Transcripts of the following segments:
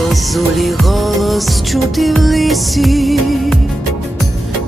Зозулі голос чути в лисі,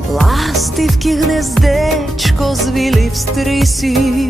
ластивки гнездечко звілі в стрисі,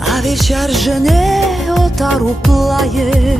а вечір жене отару плає,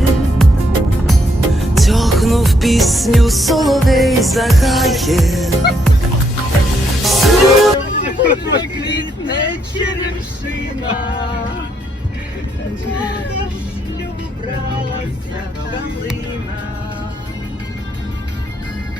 Тьохнув пісню соловей захає, Сюди квітне черемшина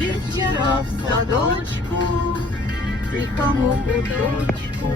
Вівчара в садочку, тихому куточку.